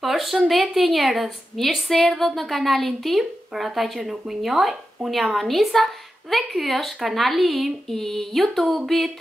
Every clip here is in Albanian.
Përshëndetje njerëz, mirë se erdhët në kanalin tim, për ata që nuk më njohin, unë jam Anisa dhe ky është kanali im i Youtube-it.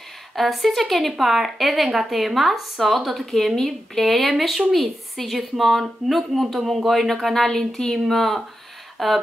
Siç e keni parë edhe nga tema, sot do të kemi blerje me shumicë, si gjithmonë nuk mund të mungojnë në kanalin tim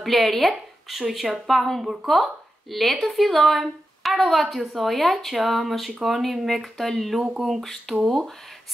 blerjet, kështu që pa humbur kohë, le të fillojmë! Harrova t'ju thoja që më shikoni me këtë lukun kështu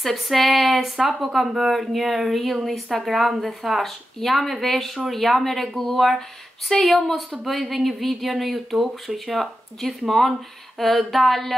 sepse sapo kam bërë një reel në Instagram dhe thashë jam e veshur jam e rregulluar pse jo mos të bëj dhe një video në youtube kështu që gjithmonë dal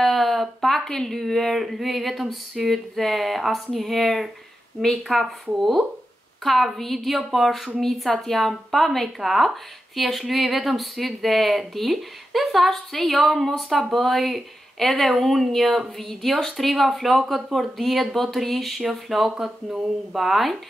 pak e lyer lyej vetëm sytë dhe asnjëherë make up full Ka video por shumicat jam pa makeup, thjesht lyej vetëm sytë dhe dil, dhe thashë pse jo mos ta bëj edhe unë një video, shtriva flokët por dihet botërisht që flokët nuk mbajnë,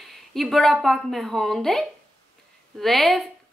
i bëra pak me onde dhe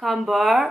kam bërë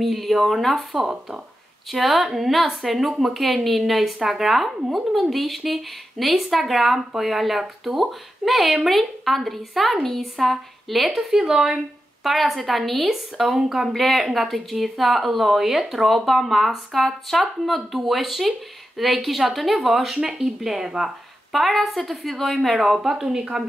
miliona foto, që nëse nuk më keni në Instagram mund të më ndiqni në Instagram po jua lë këtu me emrin Andrisa Anisa le të fillojmë para se ta nis unë kam blerë nga të gjitha llojet rroba maska çfarë më duheshin dhe i kisha të nevojshme i bleva Para se të filloj me rrobat unë i kam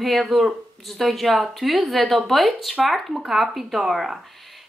hedhur çdo gjë aty dhe do bëj çfarë të më kapë dora.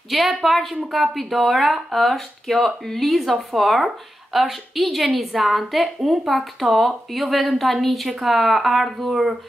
Gjëja e parë që më kapi dora është kjo Lizoform, është igjenizante, unë pa këto, jo vetëm tani që ka ardhur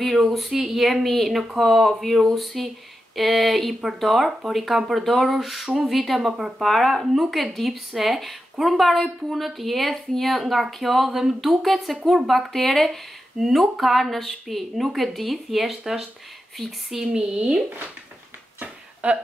virusi, jemi në kohë virusi, e i përdor por i kam përdorur shumë vite më përpara nuk e di pse kur mbaroj punët hedh një nga kjo dhe më duket sikur baktere nuk ka në shpi nuk e di thjesht është fiksimi im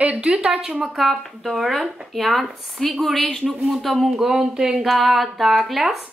e dyta që më kap dora janë sigurisht nuk mund të mungonte nga Douglas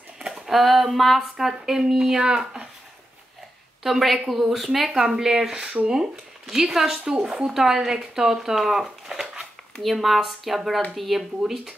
maskat e mia Të mbrekullushme, kam blerë shumë. Gjithashtu futa edhe këto te një maskë ia bëra dje burrit.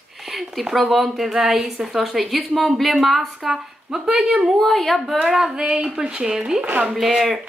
T'i provonte dhe ai se thoshte gjithmonë ble maska. Më bëj një mua, ia bëra dhe i pëlqevi. Kam blerë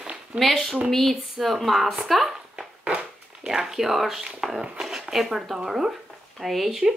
me shumicë maska. Ja, kjo është e përdorur, ta heqim.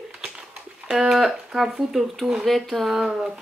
Kam futur këtu dhe të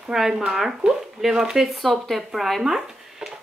Primarkut, bleva 5 copë te Primark,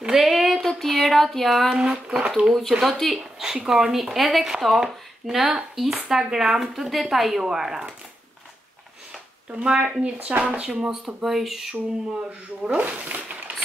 dhe të tjerat janë këtu, që do t'i shikoni edhe këto në Instagram të detajuara. Të marr një çantë që mos të bëjë shumë zhurmë.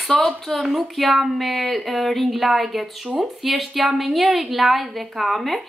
Sot nuk jam me ring light shumë, thjesht jam me një ring light dhe kamerë,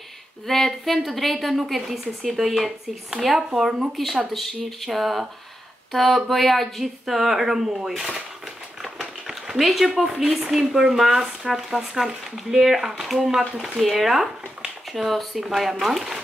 dhe të them të drejtën nuk e di se si do jetë cilësia, por nuk kisha dëshirë që të bëja gjithë atë rrëmujë. Meqë po flisnim për maskat, paskam blerë akoma të tjera, që s'i mbaja mend.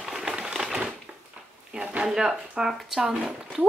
Ja ta lë pak çantën këtu.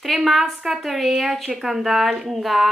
Tre maska të reja që kanë dalë nga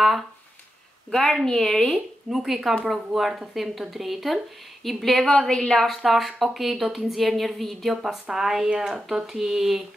Garnieri, nuk i kam provuar të them të drejtën. I bleva dhe i lashë, thashë, ok, do t'i nxjerr një video, pastaj do t'i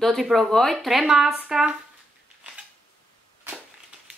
do t'i provoj tre maska.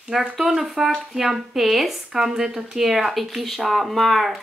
Nga këto në fakt janë pesë, kam dhe të tjera i kisha marrë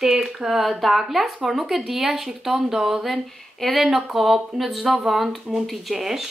tek Douglas, por nuk e dija që këto ndodhen edhe në Coop, në çdo vend mund t'i gjesh.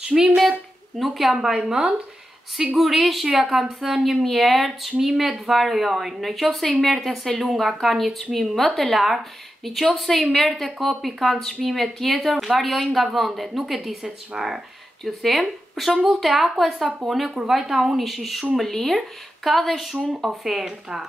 Çmimet nuk ia mbaj mend, sigurisht që jua kam thënë një mijë herë, çmimet variojnë. Në qoftë se i merr te Esselunga kanë një çmim më të lartë, në qoftë se i merr te Coop-i kanë çmim tjetër, variojnë nga vendet, nuk e di se çfarë t'ju them. Për shembull te Acqua e Sapone kur vajta unë ishin shumë më lirë, ka dhe shumë oferta.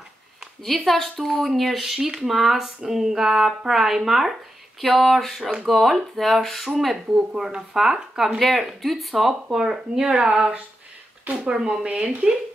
Gjithashtu një sheet mask nga Primark, kjo është gold dhe është shumë e bukur në fakt. Kam blerë dy copë, por njëra është këtu për momentin.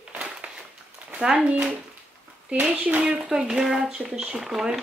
Tani T'i heqim mirë këto gjërat që të shikojmë.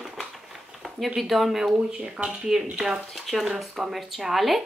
Një bidon me ujë që e kam pirë gjatë qendrës komerciale.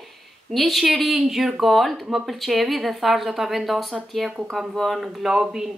Një qiri ngjyrë gold, më pëlqeu dhe thashë do ta vendos atje ku kam vënë globin.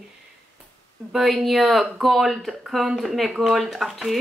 Bëj një gold, kënd me gold aty.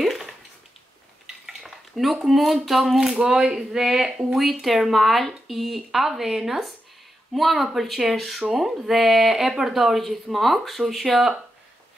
Nuk mund të mungojë dhe uji termal i Avenës. Mua më pëlqen shumë dhe e përdor gjithmonë, kështu që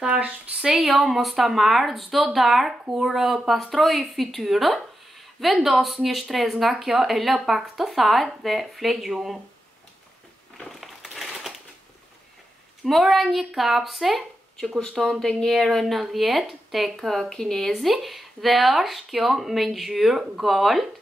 thashë pse jo mos ta marr çdo darkë kur pastroj fytyrën, vendos një shtresë nga kjo, e lë pak të thahet dhe fle gjumë. Mora një kapse që kushtonte një euro e dhjetë tek kinezi dhe është kjo me ngjyrë gold.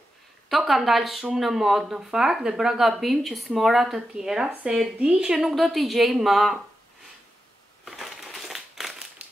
Këto kanë dalë shumë në modë në fakt dhe bëra gabim që s'mora të tjera se e di që nuk do t'i gjej më.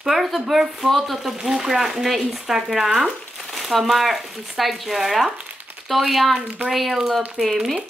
Për të bërë foto të bukura në Instagram, kam marrë disa gjëra. Këto janë brelë pemi,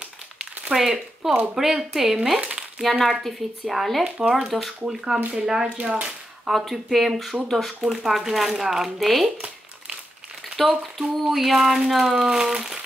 pre, po, brelë pemi, janë artificiale, por do shkul kam te lagja aty pemë kështu, do shkul pak dhe nga ndej. Këto këtu janë uh,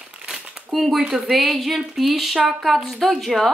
kunguj të vegjël, pisha, ka çdo gjë,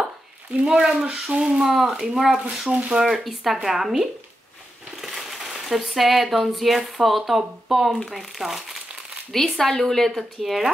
I mora më shumë, i mora më shumë për Instagramin, sepse do nxjerr foto bomb me këto. Disa lule të tjera.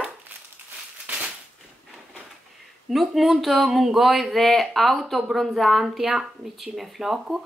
Nuk mund të mungoj dhe autobronzantja me qime floku,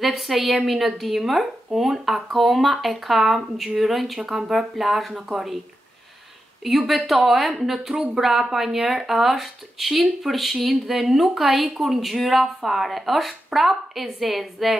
dhe pse jemi në dimër, unë akoma e kam ngjyrën që kam bërë plazh në korrik. Ju betohem në trup prapa njer është qind për qind dhe nuk ka ikur ngjyra fare është prap e zezë dhe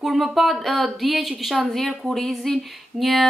kur më pa dje që kisha nxjerr kurrizin një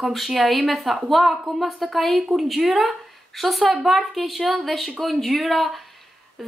komshija ime tha ua akoma s'të ka ikur ngjyra sho sa e bardhë ke qenë dhe s'ikën ngjyra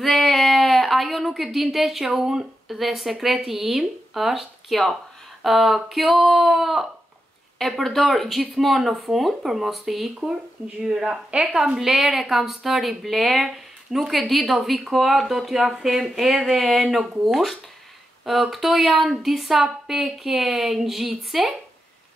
dhe ajo nuk e dinte që unë dhe sekreti im është kjo kjo E përdor gjithmon në fund për mos të ikur ngjyra. E kam bler e kam stërbler Nuk e di do vi koha do t'jua them edhe në gusht Këto janë disa peke ngjitëse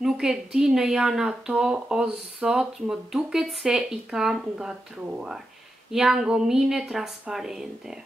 Nuk e di në janë ato o zot më duket se i kam ngatruar Janë gomina transparente.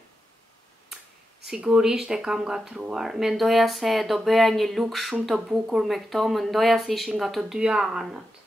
Sigurisht e kam ngatrruar. Mendoja se do bëja një look shumë të bukur me këto, mendoja se ishin nga të dyja anët.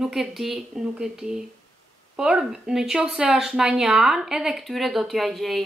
Nuk e di, nuk e di. Por, në qoftë se është nga një anë, edhe këtyre do t'ia gjej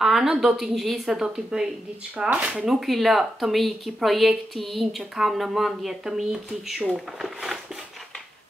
anën, do t'i ngjis e do t'i bëj diçka, se nuk i lë të më iki projekti im që kam në mendje të më iki kështu.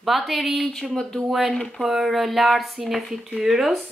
Bateri që më duhen për larsin e fytyrës.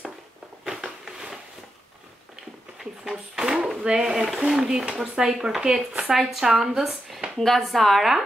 I fus tu dhe e fundit për sa i përket kësaj çantës nga Zara.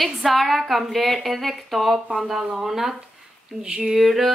Tek Zara kam bler edhe këto pantallonat ngjyrë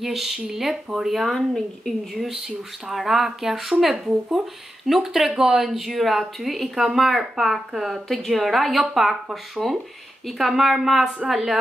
Jeshile por janë në ngjyrë si ushtarake janë shumë e bukur nuk tregohet ngjyra aty i kam marrë pak të gjëra jo pak po shumë i kam marrë masa L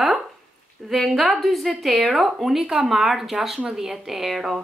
dhe nga dyzet euro unë i kam marrë gjashtëmbëdhjetë euro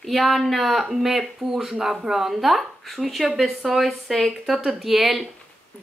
Janë me push nga brenda, kështu që besoj se këtë të diel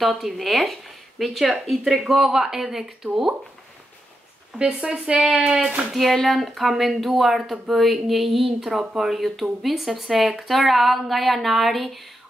do t'i vesh, meqë i tregova edhe këtu. Besoj se të dielën kam menduar të bëj një intro për YouTube-in, sepse këtë radhë nga janari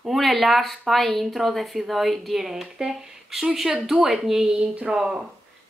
unë e lashë pa intro dhe filloj direkte, kështu që duhet një intro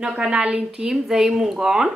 në kanalin tim dhe i mungon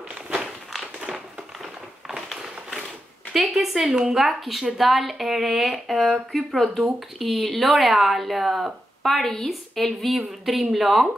Tek Esselunga kishte dalë e re ky produkt i L'Oreal Paris Elvive Dream Long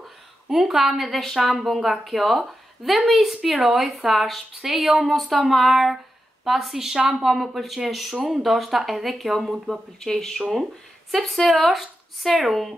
unë kam edhe shampo nga kjo dhe më inspiroi thashë pse jo mos ta marr pasi shampo më pëlqen shumë, ndoshta edhe kjo mund të më pëlqejë shumë, sepse është serum,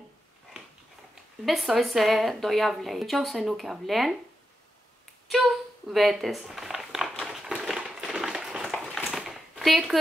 Besoj se do ja vlejë. Në qoftë se nuk ja vlen, quf vetes. Tek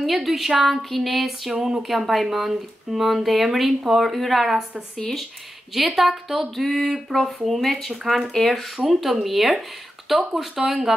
një dyqan kinez që unë nuk ja mbaj mend emrin, por hyra rastësisht, gjeta këto dy profume që kanë erë shumë të mirë, këto kushtojnë nga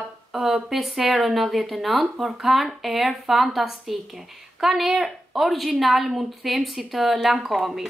pesë euro nëntëdhjetë e nëntë por kanë erë fantastike kanë erë origjinal mund të them si te Lancôme-i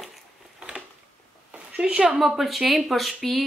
kështu që më pëlqejnë për shpi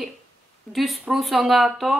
dy spruso nga ato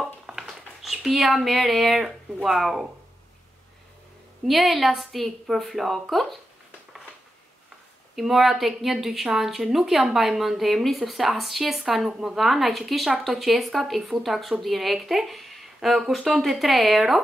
shpia merr erë wow një elastik për flokët I mora tek një dyqan që nuk ja mbaj mend emrin sepse as qeska nuk më dhanë, ai që kisha këto qeskat i futa kështu direkte, kushtonte tre euro,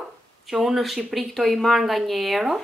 që unë në Shqipëri këto i marr nga një euro,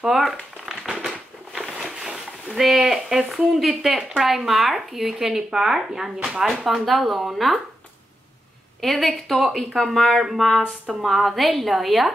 por dhe e fundit te Primark, ju i keni parë, janë një palë pantallona, edhe këto i kam marrë masë të madhe, L-ja,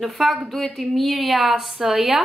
Në fakt duhet t'i merrja S-ja,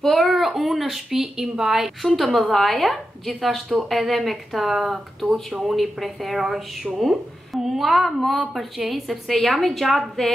por unë në shpi i mbaj shumë të mëdhaja, gjithashtu edhe me këtë këtu që unë i preferoj shumë. Mua më pëlqejnë sepse jam e gjatë dhe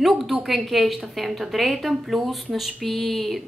nuk duken keq të them të drejtën, plus në shpi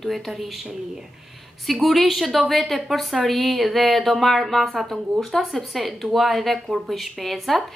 duhet të rrish e lirë. Sigurisht që do vete përsëri dhe do marr masa të ngushta sepse dua edhe kur bëj shpezat.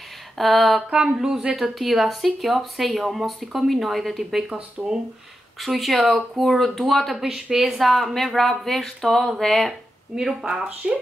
Kam bluze të tilla si kjo, pse jo, mos t'i kombinoj dhe t'i bëj kostum. Kështu që kur dua të bëj shpeza, me vrap vesh to dhe mirupafshim.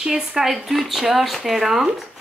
Qeska e dytë që është e rëndë.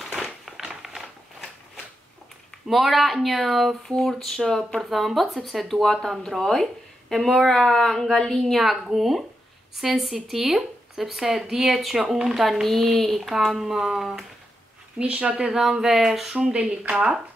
Mora një furçë për dhëmbët sepse dua ta ndërroj. E mora nga linja Gum Sensitive, sepse dihet që unë tani i kam mishrat e dhëmbëve shumë delikat.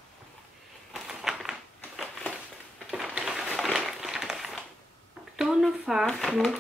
Këto në fakt nuk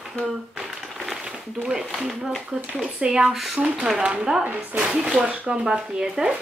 duhet t'i vë këtu se janë shumë të rënda dhe se di ku është këmba tjetër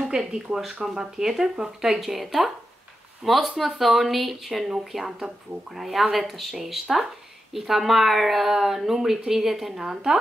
nuk e di ku është këmba tjetër por këto i gjeta mos më thoni që nuk janë të bukra janë dhe të sheshta i kam marrë numri 39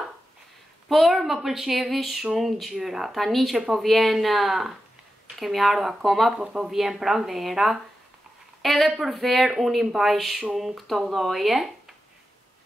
por më pëlqeu shumë ngjyra tani që po vjen kemi ardhur akoma po po vjen pranvera edhe për verë unë i mbaj shumë këto lloje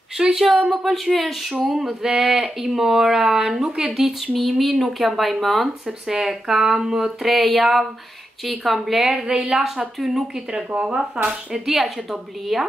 kështu që më pëlqyen shumë dhe i mora nuk e di çmimin nuk ja mbaj mend sepse kam 3 javë që i kam blerë dhe i lashë aty nuk i tregova thashë e dija që do blija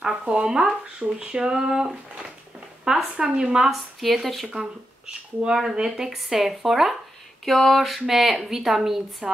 akoma, kështu që prapë kam një maskë tjetër që kam shkuar dhe tek Sephora. Kjo është me vitamin C.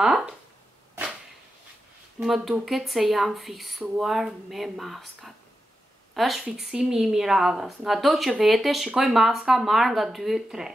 Më duket se jam fiksuar me maskat. Është fiksimi im i radhës. Ngado që vete, shikoj maska marr nga 2-3.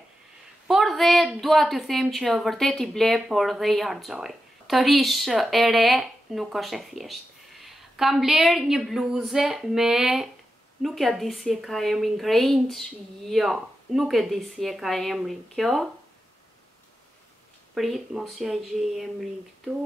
Por dhe dua t'ju them që vërtet i ble, por dhe i harxhoj. Të rrish e re nuk është e thjeshtë. Kam blerë një bluze me nuk ja di si e ka emrin Grange jo nuk e di si e ka emrin kjo prit mos ja gjej emrin këtu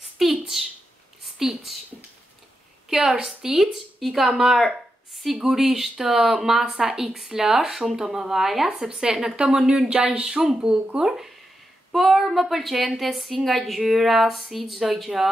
Stitch, Stitch, Kjo është Stitch, i kam marrë sigurisht masa XL, shumë të mëdhaja, sepse në këtë mënyrë ngjajnë shumë bukur, por më pëlqente si nga ngjyra, si çdo gjë,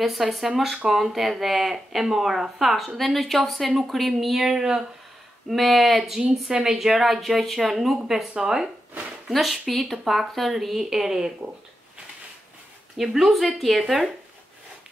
besoj se më shkonte dhe e mora. Thashë, dhe në qoftë se nuk rri mirë me xhinse, me gjëra, gjë që nuk besoj, në shpi të paktën rri e rregullt. Një bluze tjetër,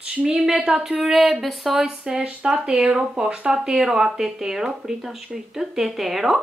çmimet e tyre besoj se 7 euro, po 7 euro a 8 euro, prit ta shikoj këtë, 8 euro.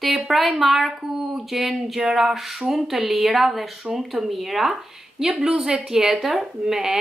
Te Primarku gjen gjëra shumë të lira dhe shumë të mira. Një bluze tjetër me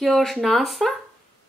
Kjo është NASA,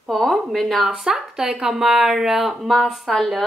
po, me NASA, këtë e kam marrë Masa L.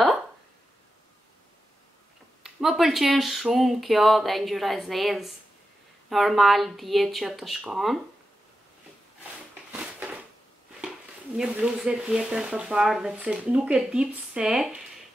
Më pëlqen shumë kjo dhe ngjyra e zezë. Normal dihet që të shkon. Një bluze tjetër të bardhë, se nuk e di se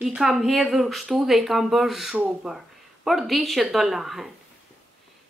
i kam hedhur kështu dhe i kam bërë zhubër. Por dihet që do lahen.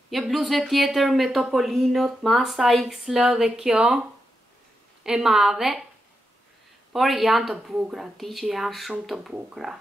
Një bluze tjetër me topolinot, masa XL dhe kjo e madhe. Por janë të bukura, di që janë shumë të bukura.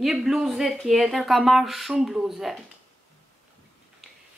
Një bluze tjetër, kam marrë shumë bluze.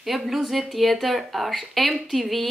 Një bluze tjetër është MTV,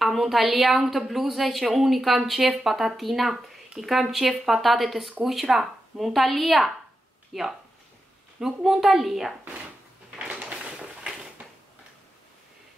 a mund ta lija unë këtë bluze që unë i kam qef patatina, i kam qef patatet e skuqra, mund ta lija? Jo. Nuk mund ta lija.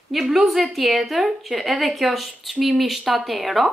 Një bluzë tjetër që edhe kjo është çmimi 7 euro,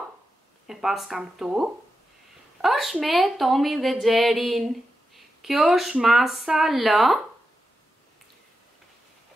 e paskam këtu. Është me Tomin dhe Xherin. Kjo është masa L.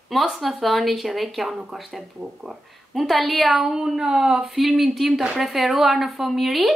Mos më thoni që edhe kjo nuk është e bukur. Mund ta lija unë uh, filmin tim të preferuar në fëmijëri?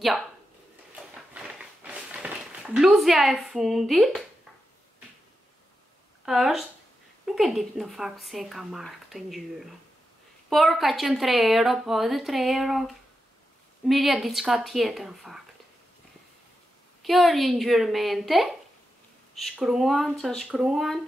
Jo. Bluzja e fundit është, nuk e di pse në fakt se e kam marrë këtë ngjyrë. Por ka qënë 3 euro, po edhe 3 euro, merrja diçka tjetër në fakt. Kjo është një ngjyrë mente, shkruan, ça shkruan,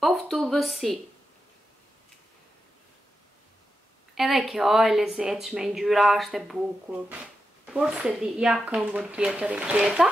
off to the sea. Edhe kjo e lezetshme, ngjyra është e bukur. Por s'e di, ja kam dhe një tjetër e gjeta.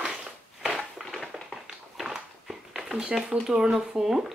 Ishte futur në fund.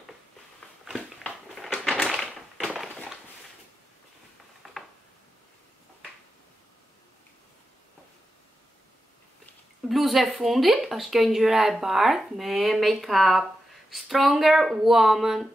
Bluza e fundit është kjo ngjyra e bardhë me make-up Stronger Woman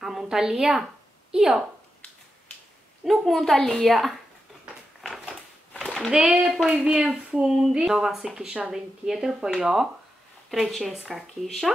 A mund ta lija? Jo. Nuk mund ta lija. Dhe po i vjen fundi. Thashë se kisha dhe një tjetër, po jo. Tre qeska kisha.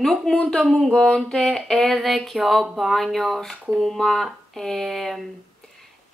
Nuk mund të mungonte edhe kjo banjoshkuma e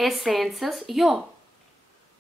esencës. Jo.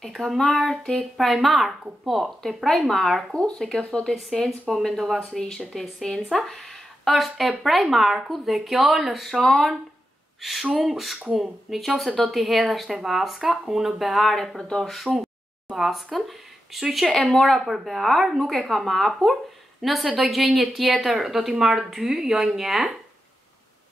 E kam marrë te Primarku, po, te Primarku, se kjo thotë esencë, po mendova se ishte te esenca, është e Primarkut dhe kjo lëshon shumë shkumë. Në qoftë se do t'i hedhësh te vaska, unë në behar e përdor shumë vaskën, kështu që e mora për behar, nuk e kam hapur, nëse do gjej një tjetër do t'i marr dy, jo një.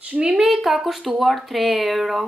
Çmimi ka kushtuar tre euro.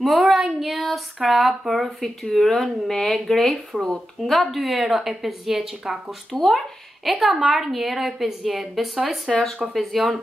Mora një skrab për fytyrën me grejpfrut, nga dy euro e pesëdhjetë që ka kushtuar, e ka marrë një euro e pesëdhjetë. Besoj se është konfezion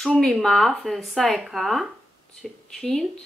shumë i madh dhe sa e ka, qind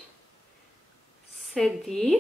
s'e di.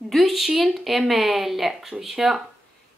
Dyqind ml, kështu që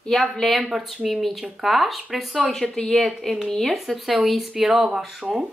ja vlen për çmimin që ka, shpresoj që të jetë e mirë sepse u inspirova shumë.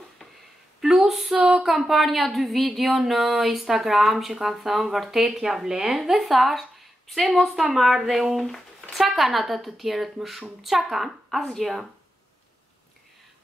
Plus kam parë një dy video në Instagram që kanë thënë vërtet ja vlen dhe thashë pse mos ta marr dhe unë. Çka kanë ata të tjerët më shumë? Çka kanë? Asgjë.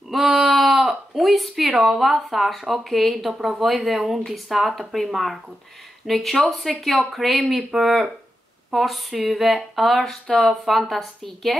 U inspirova, thashë, ok, do provoj dhe unë disa të Primarkut. Në qoftë se kjo kremi për poshtë syve është fantastike,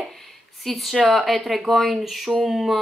siç e tregojnë shumë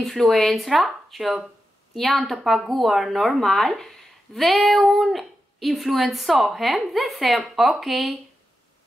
influencra që janë të paguar normal dhe unë influencohem dhe them, ok,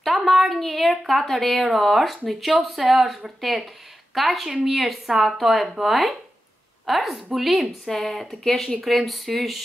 Ta marr një herë katër euro është në qoftë se është vërtet kaq e mirë sa ato e bëjnë është zbulim se të kesh një krem sysh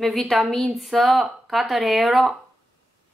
me vitaminë C katër euro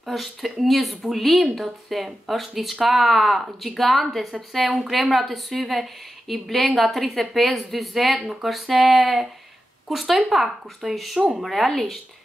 është një zbulim do të them është diçka gjigante sepse unë kremrat e syve i blej nga tridhjetë e pesë dyzet nuk është se kushtojnë pak kushtojnë shumë realisht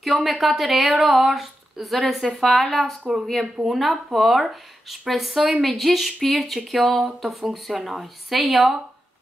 Kjo me katër euro është zëre se falas kur vjen puna por shpresoj me gjithë shpirt që kjo të funksionojë se jo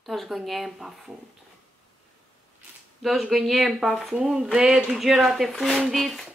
do zhgënjehem pa fund do zhgënjehem pa fund dhe dy gjërat e fundit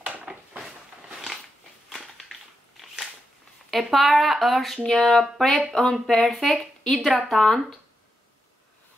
e para është një prep and perfect hidratant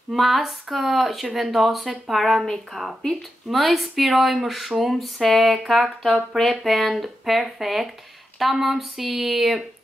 Maskë që vendoset para make-up-it. Më inspiroi më shumë se ka këtë prep and perfect, tamam si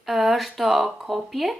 është kopje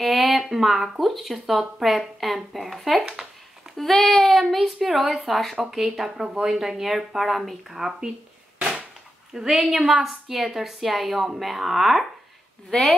e MAC-ut që thotë prep and perfect dhe më inspiroi thashë ok ta provoj ndonjëherë para make-up-it dhe një maskë tjetër si ajo me ar dhe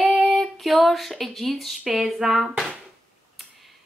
kjo është e gjithë shpeza.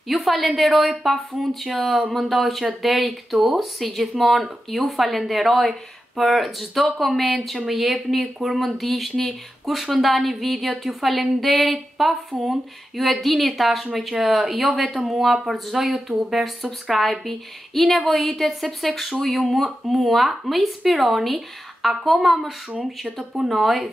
Ju falenderoj pa fund që më ndoqët deri këtu, si gjithmonë ju falenderoj për çdo koment që më jepni, kur më ndiqni, kur shpërndani videot, ju faleminderit pa fund, ju e dini tashmë që jo vetëm mua, por çdo youtuber, subscribe-i, i nevojitet sepse kështu ju mua më inspironi akoma më shumë që të punoj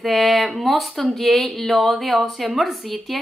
dhe mos të ndjej lodhje ose mërzitje